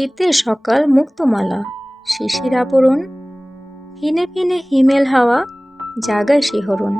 শীতের সকাল মুক্তমালা, শিশির আবরণ ফিনে ফিনে হিমেল হাওয়া, জাগায় শিহরণ।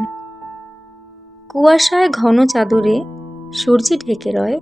কুয়াশায় ঘন চাদরে সূর্যি ঢেকে রয়,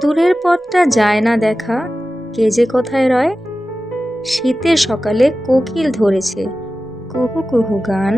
দূরের পথটা যায় না দেখা, কে যে কোথায় রয়? শীতের সকালে কোকিল ধরেছে কুহু কুহু গান,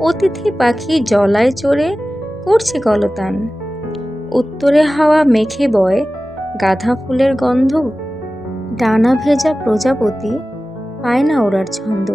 অতিথি পাখি জলায় চড়ে করছে কলতান, উত্তরে হাওয়া মেখে বয় গাধা ফুলের গন্ধ ডানা ভেজা প্রজাপতি পায় না ওড়ার ছন্দ।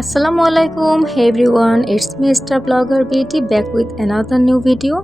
আসসালামু আলাইকুম, hey everyone, it's me star blogger BT back with another new video.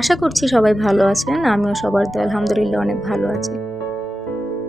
আশা করছি সবাই ভালো আছেন, আমিও সবার তো আলহামদুলিল্লাহ অনেক ভালো আছি।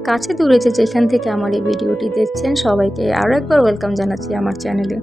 কাছে দূরে যে যেখান থেকে আমার এই ভিডিওটি দেখছেন, সবাইকে আরও একবার ওয়েলকাম জানাচ্ছি আমার চ্যানেলে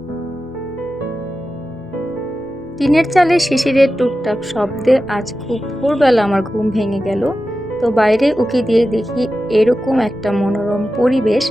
টিনের চালে শিশিরের টুকটাক শব্দে আজ খুব ভোরবেলা আমার ঘুম ভেঙে গেল। তো বাইরে উকি দিয়ে দেখি এরকম একটা মনোরম পরিবেশ।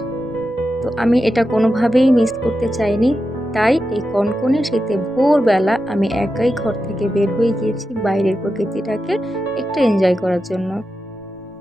তো আমি এটা কোনোভাবেই মিস করতে চাইনি। তাই এই কনকনে শীতে ভোরবেলা আমি একাই ঘর থেকে বের হয়ে গিয়েছি বাইরের প্রকৃতিটাকে একটু এনজয় করার জন্য।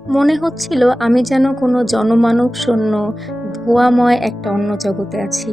মনে হচ্ছিল আমি যেন কোনো জনমানব শূন্য ধোয়াময় একটা অন্য জগতে আছি।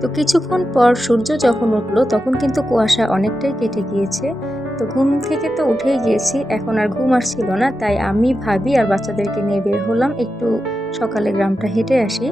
তো কিছুক্ষণ পর সূর্য যখন উঠল, তখন কিন্তু কুয়াশা অনেকটাই কেটে গিয়েছে। তো ঘুম থেকে তো উঠেই গিয়েছি, এখন আর ঘুম আসছিল না, তাই আমি, ভাবি আর বাচ্চাদেরকে নিয়ে বের হলাম, একটু সকালে গ্রামটা হেঁটে আসি।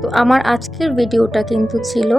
তো আমার আজকের ভিডিওটা কিন্তু ছিল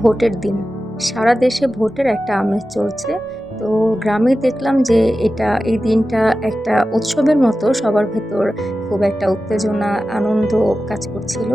ভোটের দিন। সারা দেশে ভোটের একটা আমেজ চলছে। তো গ্রামে দেখলাম যে এটা, এই দিনটা একটা উৎসবের মতো সবার ভেতর খুব একটা উত্তেজনা, আনন্দ কাজ করছিল।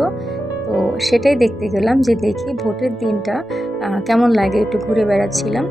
তো সেটাই দেখতে গেলাম যে দেখি ভোটের দিনটা কেমন লাগে? একটু ঘুরে বেড়াচ্ছিলাম।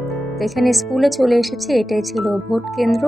এখানে স্কুলে চলে এসেছি, এটাই ছিল ভোট কেন্দ্র।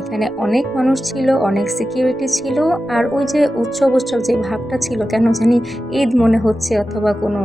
এখানে অনেক মানুষ ছিল, অনেক সিকিউরিটি ছিল, আর ওই যে উৎসব উৎসব যে ভাবটা ছিল, কেন জানি ঈদ মনে হচ্ছে অথবা কোনো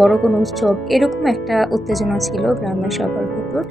বড় কোনো উৎসব, এরকম একটা উত্তেজনা ছিল গ্রামের সবার ভেতর।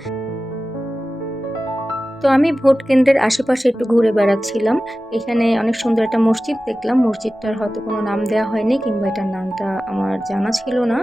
তো আমি ভোট কেন্দ্রের আশেপাশে একটু ঘুরে বেড়াচ্ছিলাম। এখানে অনেক সুন্দর একটা মসজিদ দেখলাম, মসজিদটার হয়তো কোনো নাম দেওয়া হয়নি কিংবা এটার নামটা আমার জানা ছিল না।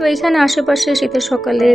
তো এখানে আশেপাশে শীতের সকালে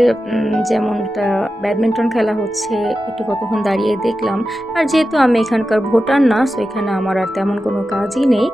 যেমনটা ব্যাডমিন্টন খেলা হচ্ছে, একটু কতক্ষণ দাঁড়িয়ে দেখলাম। আর যেহেতু আমি এখানকার ভোটার না সো এখানে আমার আর তেমন কোনো কাজই নেই।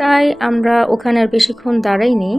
তাই আমরা ওখানে আর বেশিক্ষণ দাঁড়াইনি।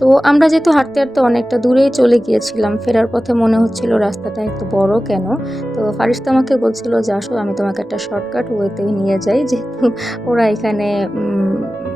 তো আমরা যেহেতু হাঁটতে হাঁটতে অনেকটা দূরেই চলে গিয়েছিলাম, ফেরার পথে মনে হচ্ছিল রাস্তাটা একটু বড় কেন? তো ফারিস্তা আমাকে বলছিল যে আসো আমি তোমাকে একটা শর্টকাট ওয়েতেই নিয়ে যাই। যেহেতু ওরা এখানে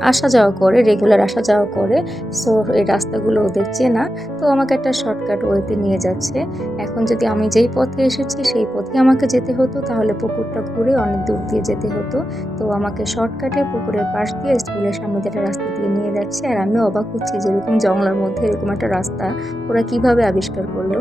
আসা যাওয়া করে রেগুলার আসা যাওয়া করে। সো এই রাস্তাগুলো ওদের চেনা। তো আমাকে একটা শর্টকাট ওয়েতে নিয়ে যাচ্ছে। এখন যদি আমি যেই পথে এসেছি, সেই পথে আমাকে যেতে হতো। তাহলে পুকুরটা ঘুরে অনেক দূর দিয়ে যেতে হতো। তো আমাকে শর্টকাটে পুকুরের পাশ দিয়ে স্কুলের সামনে যেটা রাস্তা দিয়ে নিয়ে যাচ্ছে। আর আমি অবাক হচ্ছি যেরকম জঙ্গলার মধ্যে এরকম একটা রাস্তা ওরা কীভাবে আবিষ্কার করল।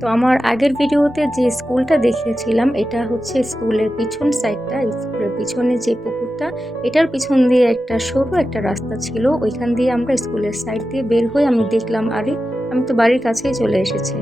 তো আমার আগের ভিডিওতে যে স্কুলটা দেখিয়েছিলাম, এটা হচ্ছে স্কুলের পিছন সাইডটা। স্কুলের পিছনে যে পুকুরটা, এটার পিছন দিয়ে একটা সরু একটা রাস্তা ছিল। ওইখান দিয়ে আমরা স্কুলের সাইড দিয়ে বের হয়ে আমি দেখলাম, আরে, আমি তো বাড়ির কাছেই চলে এসেছি।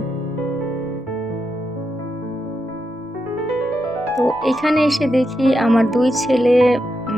তো এখানে এসে দেখি আমার দুই ছেলে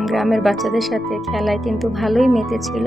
গ্রামের বাচ্চাদের সাথে খেলায় কিন্তু ভালোই মেতেছিল।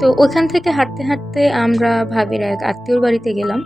তো ওখান থেকে হাঁটতে হাঁটতে আমরা ভাবির এক আত্মীয়র বাড়িতে গেলাম।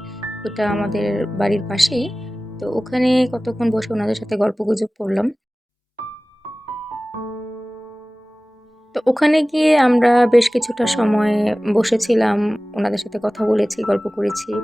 ওটা আমাদের বাড়ির পাশেই। তো ওখানে কতক্ষণ বসে ওনাদের সাথে গল্প গুজব করলাম। তো ওখানে গিয়ে আমরা বেশ কিছুটা সময় বসেছিলাম। ওনাদের সাথে কথা বলেছি, গল্প করেছি।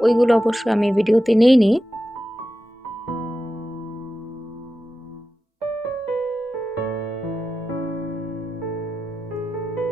ওইগুলো অবশ্য আমি ভিডিওতে নেইনি।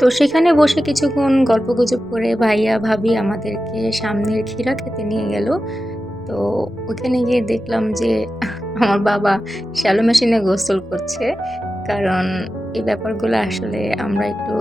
তো সেখানে বসে কিছুক্ষণ গল্প গুজব করে ভাইয়া, ভাবি আমাদেরকে সামনের ক্ষীরা খেতে নিয়ে গেল। তো ওখানে গিয়ে দেখলাম যে, আমার বাবা শ্যালো মেশিনে গোসল করছে। কারণ এই ব্যাপারগুলো আসলে আমরা একটু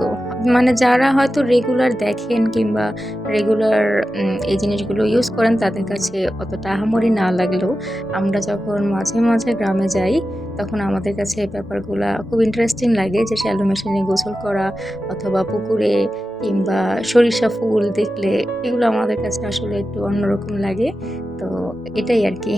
মানে যারা হয়তো রেগুলার দেখেন কিংবা রেগুলার এই জিনিসগুলো ইউজ করেন তাদের কাছে অতটা আহামরি না লাগলেও আমরা যখন মাঝে মাঝে গ্রামে যাই, তখন আমাদের কাছে এই ব্যাপারগুলো খুব ইন্টারেস্টিং লাগে যে শ্যালো মেশিনে গোসল করা অথবা পুকুরে কিংবা সরিষা ফুল দেখলে এগুলো আমাদের কাছে আসলে একটু অন্যরকম লাগে। তো এটাই আর কি।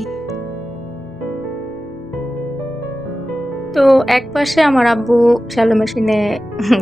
তো এক পাশে আমার আব্বু শ্যালো মেশিনে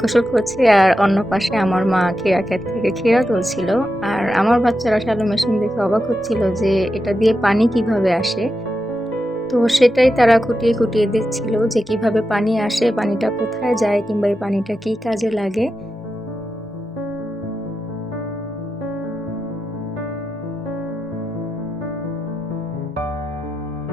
গোসল করছে আর অন্য পাশে আমার মা খেয়া ক্ষেত থেকে খেয়া তুলছিল। আর আমার বাচ্চারা শ্যালো মেশিন দেখে অবাক হচ্ছিল যে এটা দিয়ে পানি কীভাবে আসে। তো সেটাই তারা খুঁটিয়ে খুঁটিয়ে দেখছিল যে কীভাবে পানি আসে, পানিটা কোথায় যায় কিংবা এই পানিটা কী কাজে লাগে।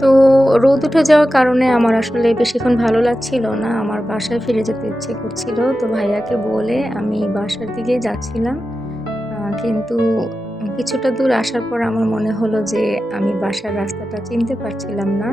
তো রোদ উঠে যাওয়ার কারণে আমার আসলে বেশিক্ষণ ভালো লাগছিল না। আমার বাসায় ফিরে যেতে ইচ্ছে করছিল। তো ভাইয়াকে বলে আমি বাসার দিকে যাচ্ছিলাম। কিন্তু কিছুটা দূর আসার পর আমার মনে হলো যে আমি বাসার রাস্তাটা চিনতে পারছিলাম না।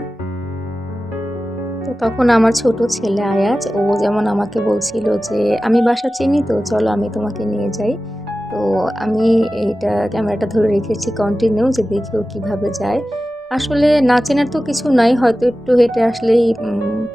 তো তখন আমার ছোট ছেলে আয়াজ, ও যেমন আমাকে বলছিল যে, আমি বাসা চিনি তো, চলো আমি তোমাকে নিয়ে যাই। তো আমি এইটা ক্যামেরাটা ধরে রেখেছি কন্টিনিউ যে দেখি ও কীভাবে যায়। আসলে না চেনার তো কিছু নাই, হয়তো একটু হেঁটে আসলেই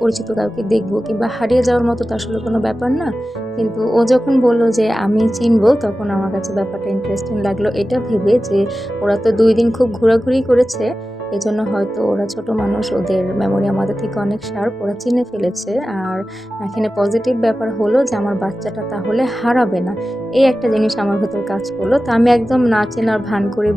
পরিচিত কাউকে দেখব কিংবা হারিয়ে যাওয়ার মতো তো আসলে কোনো ব্যাপার না। কিন্তু ও যখন বলল যে আমি চিনব, তখন আমার কাছে ব্যাপারটা ইন্টারেস্টিং লাগল। এটা ভেবে যে ওরা তো দুই দিন খুব ঘোরাঘুরি করেছে এই জন্য হয়তো ওরা ছোট মানুষ, ওদের মেমোরি আমাদের থেকে অনেক শার্প ওরা চিনে ফেলেছে। আর এখানে পজিটিভ ব্যাপার হলো যে, আমার বাচ্চাটা তাহলে হারাবে না। এই একটা জিনিস আমার ভেতর কাজ করল। তো আমি একদম না চেনার ভান করে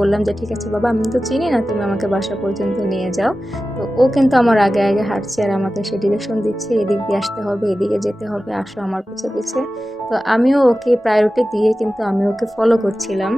বললাম যে, ঠিক আছে বাবা, আমি তো চিনি না, তুমি আমাকে বাসা পর্যন্ত নিয়ে যাও। তো ও কিন্তু আমার আগে আগে হাঁটছে আর আমাকে সে ডিরেকশন দিচ্ছে, এদিক দিয়ে আসতে হবে, এদিকে যেতে হবে, আসো আমার পিছে পিছে। তো আমিও ওকে প্রায়োরিটি দিয়ে কিন্তু আমি ওকে ফলো করছিলাম।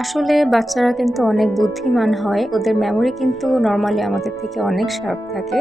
আসলে বাচ্চারা কিন্তু অনেক বুদ্ধিমান হয়। ওদের মেমোরি কিন্তু নর্মালি আমাদের থেকে অনেক শার্প থাকে।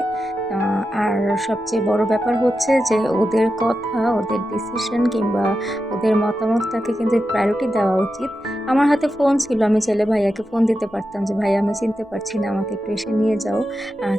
আর সবচেয়ে বড় ব্যাপার হচ্ছে যে ওদের কথা, ওদের ডিসিশন কিংবা ওদের মতামতটাকে কিন্তু প্রায়োরিটি দেওয়া উচিত। আমার হাতে ফোন ছিল, আমি ছেলে ভাইয়াকে ফোন দিতে পারতাম যে ভাই আমি চিনতে পারছি না, আমাকে একটু এসে নিয়ে যাও।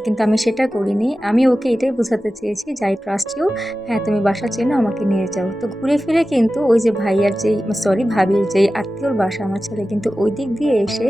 কিন্তু আমি সেটা করিনি। আমি ওকে এটাই বোঝাতে চেয়েছি যাই ট্রাস্ট ইউ হ্যাঁ তুমি বাসা চেনো, আমাকে নিয়ে যাও। তো ঘুরে ফিরে কিন্তু ওই যে ভাইয়ার যেই সরি ভাবির যেই আত্মীয়র বাসা, আমার ছেলে কিন্তু ওই দিক দিয়ে এসে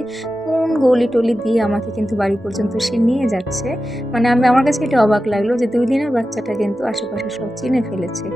কোন গলি টলি দিয়ে আমাকে কিন্তু বাড়ি পর্যন্ত সে নিয়ে যাচ্ছে। মানে আমি, আমার কাছে এটা অবাক লাগল যে দুই দিনের বাচ্চাটা কিন্তু আশেপাশে সব চিনে ফেলেছে।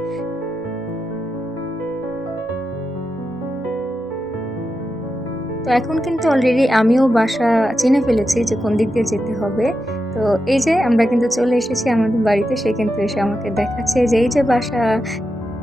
তো এখন কিন্তু অলরেডি আমিও বাসা চিনে ফেলেছি যে কোন দিক দিয়ে যেতে হবে। তো এই যে আমরা কিন্তু চলে এসেছি আমাদের বাড়িতে, সে কিন্তু এসে আমাকে দেখাচ্ছে যে এই যে বাসা,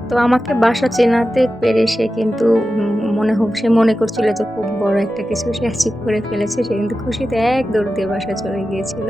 তো আমাকে বাসা চেনাতে পেরে সে কিন্তু মনে হোক সে মনে করছিল যে খুব বড় একটা কিছু সে অ্যাচিভ করে ফেলেছে, সে কিন্তু খুশিতে এক দৌড় দিয়ে বাসা চলে গিয়েছিল।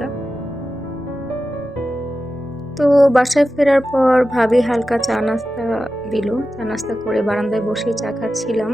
তো বাসায় ফেরার পর ভাবি হালকা চা নাস্তা দিল। চা নাস্তা করে বারান্দায় বসে চা খাচ্ছিলাম।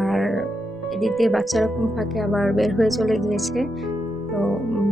আর এদিক দিয়ে বাচ্চারা কোন ফাঁকে আবার বের হয়ে চলে গিয়েছে। তো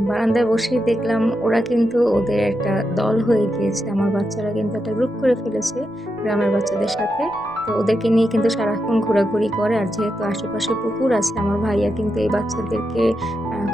বারান্দায় বসেই দেখলাম ওরা কিন্তু ওদের একটা দল হয়ে গিয়েছে। আমার বাচ্চারা কিন্তু একটা গ্রুপ করে ফেলেছে গ্রামের বাচ্চাদের সাথে। তো ওদেরকে নিয়ে কিন্তু সারাক্ষণ ঘোরাঘুরি করে। আর যেহেতু আশেপাশে পুকুর আছে, আমার ভাইয়া কিন্তু এই বাচ্চাদেরকে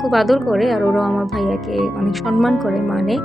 খুব আদর করে। আর ওরাও আমার ভাইয়াকে অনেক সম্মান করে মানে।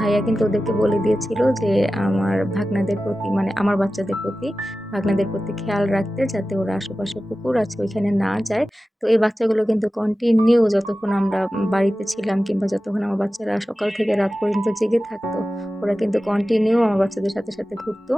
ভাইয়া কিন্তু ওদেরকে বলে দিয়েছিল যে, আমার ভাগনাদের প্রতি মানে আমার বাচ্চাদের প্রতি, ভাগনাদের প্রতি খেয়াল রাখতে যাতে ওরা আশেপাশে পুকুর আছে, ওইখানে না যায়। তো এই বাচ্চাগুলো কিন্তু কন্টিনিউ যতক্ষণ আমরা বাড়িতে ছিলাম কিংবা যতক্ষণ আমার বাচ্চারা সকাল থেকে রাত পর্যন্ত জেগে থাকতো, ওরা কিন্তু কন্টিনিউ আমার বাচ্চাদের সাথে সাথে ঘুরতো।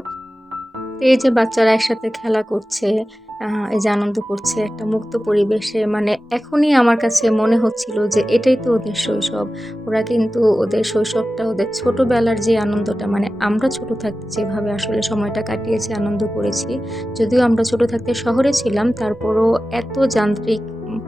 এই যে বাচ্চারা একসাথে খেলা করছে এই যে আনন্দ করছে, একটা মুক্ত পরিবেশে মানে এখনই আমার কাছে মনে হচ্ছিল যে এটাই তো ওদের শৈশব। ওরা কিন্তু ওদের শৈশবটা, ওদের ছোটোবেলার যে আনন্দটা মানে আমরা ছোট থাকতে যেভাবে আসলে সময়টা কাটিয়েছি, আনন্দ করেছি, যদিও আমরা ছোট থাকতে শহরে ছিলাম, তারপরও এত যান্ত্রিক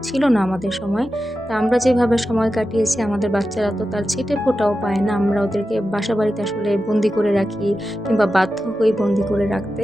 ছিল না আমাদের সময়। তা আমরা যেভাবে সময় কাটিয়েছি, আমাদের বাচ্চারা তো তার ছিটে ফোটাও পায় না। আমরা ওদেরকে বাসা বাড়িতে আসলে বন্দি করে রাখি কিংবা বাধ্য হয়ে বন্দি করে রাখতে।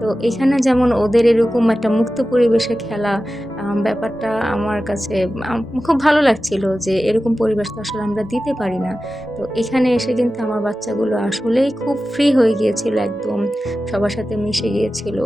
তো এখানে যেমন ওদের এরকম একটা মুক্ত পরিবেশে খেলা ব্যাপারটা আমার কাছে খুব ভালো লাগছিল যে এরকম পরিবেশ তো আসলে আমরা দিতে পারি না। তো এখানে এসে কিন্তু আমার বাচ্চাগুলো আসলেই খুব ফ্রি হয়ে গিয়েছিল একদম। সবার সাথে মিশে গিয়েছিল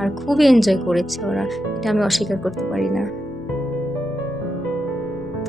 আর খুবই এনজয় করেছে ওরা। এটা আমি অস্বীকার করতে পারি না।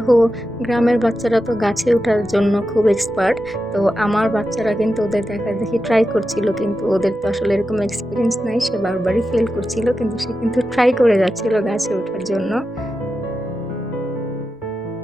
তো গ্রামের বাচ্চারা তো গাছে ওঠার জন্য খুব এক্সপার্ট তো আমার বাচ্চারা কিন্তু ওদের দেখা দেখি ট্রাই করছিল, কিন্তু ওদের তো আসলে এরকম এক্সপিরিয়েন্স নাই, সে বারবারই ফেল করছিল, কিন্তু সে কিন্তু ট্রাই করে যাচ্ছিল গাছে ওঠার জন্য।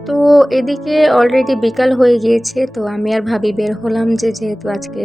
তো এদিকে অলরেডি বিকাল হয়ে গিয়েছে, তো আমি আর ভাবি বের হলাম যে যেহেতু আজকে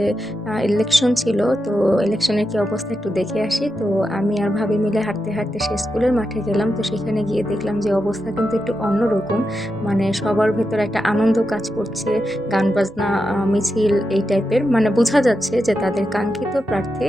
ইলেকশন ছিল, তো ইলেকশনের কি অবস্থা একটু দেখে আসি। তো আমি আর ভাবি মিলে হাঁটতে হাঁটতে সে স্কুলের মাঠে গেলাম, তো সেখানে গিয়ে দেখলাম যে অবস্থা কিন্তু একটু অন্যরকম। মানে সবার ভেতর একটা আনন্দ কাজ করছে, গান বাজনা মিছিল এই টাইপের মানে বোঝা যাচ্ছে যে তাদের কাঙ্ক্ষিত প্রার্থী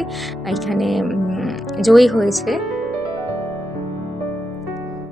এখানে জয়ী হয়েছে।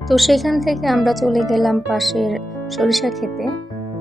তো সেখান থেকে আমরা চলে গেলাম পাশের সরিষা খেতে।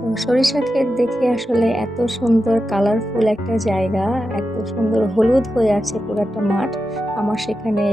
তো সরিষা ক্ষেত দেখে আসলে এত সুন্দর কালারফুল একটা জায়গা, এত সুন্দর হলুদ হয়ে আছে পুরো একটা মাঠ। আমার সেখানে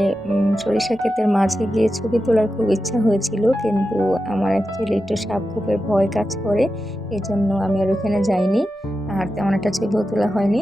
সরিষা ক্ষেতের মাঝে গিয়ে ছবি তোলার খুব ইচ্ছা হয়েছিল, কিন্তু আমার অ্যাকচুয়ালি একটু সাপ খোপের ভয় কাজ করে এই জন্য আমি আর ওখানে যাইনি। আর তেমন একটা ছবিও তোলা হয়নি।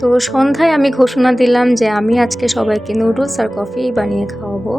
তো সন্ধ্যায় আমি ঘোষণা দিলাম যে আমি আজকে সবাইকে নুডলস আর কফি বানিয়ে খাওয়াবো।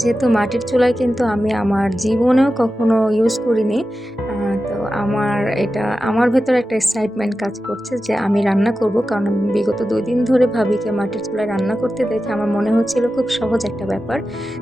যেহেতু মাটির চুলায় কিন্তু আমি আমার জীবনেও কখনো ইউজ করিনি। আমার এটা, আমার ভেতরে একটা এক্সাইটমেন্ট কাজ করছে যে আমি রান্না করব। কারণ আমি বিগত দুই দিন ধরে ভাবিকে মাটির চুলায় রান্না করতে দেখে আমার মনে হচ্ছিল খুব সহজ একটা ব্যাপার।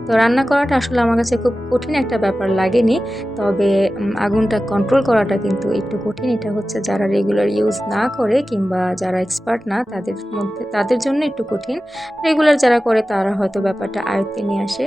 তো রান্না করাটা আসলে আমার কাছে খুব কঠিন একটা ব্যাপার লাগেনি। তবে আগুনটা কন্ট্রোল করাটা কিন্তু একটু কঠিন। এটা হচ্ছে যারা রেগুলার ইউজ না করে কিংবা যারা এক্সপার্ট না, তাদের মধ্যে, তাদের জন্য একটু কঠিন। রেগুলার যারা করে, তারা হয়তো ব্যাপারটা আয়ত্তে নিয়ে আসে।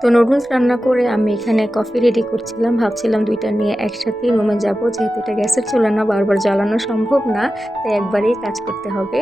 তো নুডলস রান্না করে আমি এখানে কফি রেডি করছিলাম। ভাবছিলাম দুইটা নিয়ে একসাথে রুমে যাব। যেহেতু এটা গ্যাসের চুলা না, বারবার জ্বালানো সম্ভব না, তাই একবারেই কাজ করতে হবে।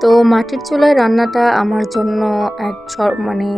তো মাটির চুলায় রান্নাটা আমার জন্য এক মানে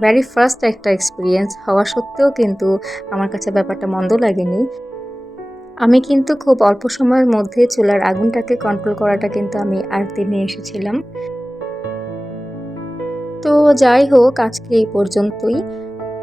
ভ্যারি ফার্স্ট একটা এক্সপিরিয়েন্স হওয়া সত্ত্বেও কিন্তু আমার কাছে ব্যাপারটা মন্দ লাগেনি। আমি কিন্তু খুব অল্প সময়ের মধ্যে চুলার আগুনটাকে কন্ট্রোল করাটা কিন্তু আমি আয়ত্তে নিয়ে এসেছিলাম। তো যাই হোক, আজকে এই পর্যন্তই।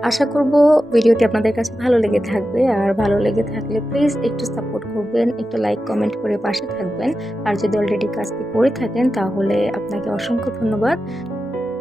আশা করব ভিডিওটি আপনাদের কাছে ভালো লেগে থাকবে। আর ভালো লেগে থাকলে প্লিজ একটু সাপোর্ট করবেন, একটু লাইক কমেন্ট করে পাশে থাকবেন। আর যদি অলরেডি কাজটি করে থাকেন, তাহলে আপনাকে অসংখ্য ধন্যবাদ।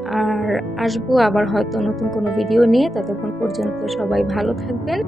আর আসব আবার হয়তো নতুন কোনো ভিডিও নিয়ে। ততক্ষণ পর্যন্ত সবাই ভালো থাকবেন।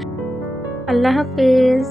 আল্লাহ হাফেজ।